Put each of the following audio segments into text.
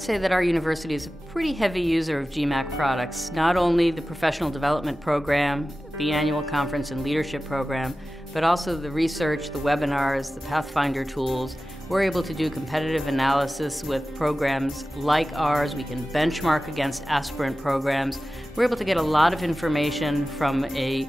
would say that our university is a pretty heavy user of GMAC products, not only the professional development program, the annual conference and leadership program, but also the research, the webinars, the Pathfinder tools. We're able to do competitive analysis with programs like ours. We can benchmark against aspirant programs. We're able to get a lot of information from a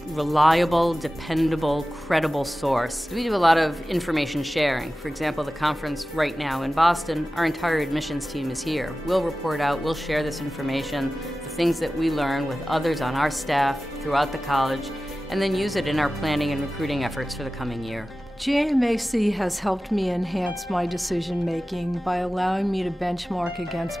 reliable, dependable, credible source. We do a lot of information sharing. For example, the conference right now in Boston, our entire admissions team is here. We'll report out, we'll share this information, the things that we learn with others on our staff throughout the college, and then use it in our planning and recruiting efforts for the coming year. GMAC has helped me enhance my decision making by allowing me to benchmark against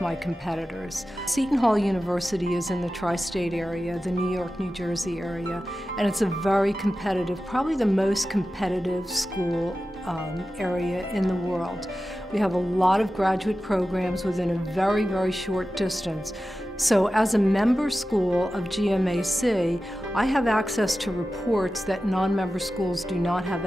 my competitors. Seton Hall University is in the tri state area, the New York, New Jersey area, and it's a very competitive, probably the most competitive school um, area in the world. We have a lot of graduate programs within a very, very short distance. So, as a member school of GMAC, I have access to reports that non member schools do not have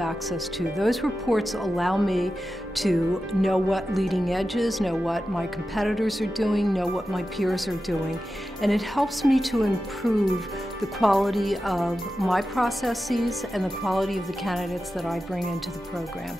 access to. Those reports allow me to know what leading edge is, know what my competitors are doing, know what my peers are doing, and it helps me to improve the quality of my processes and the quality of the candidates that I bring into the program.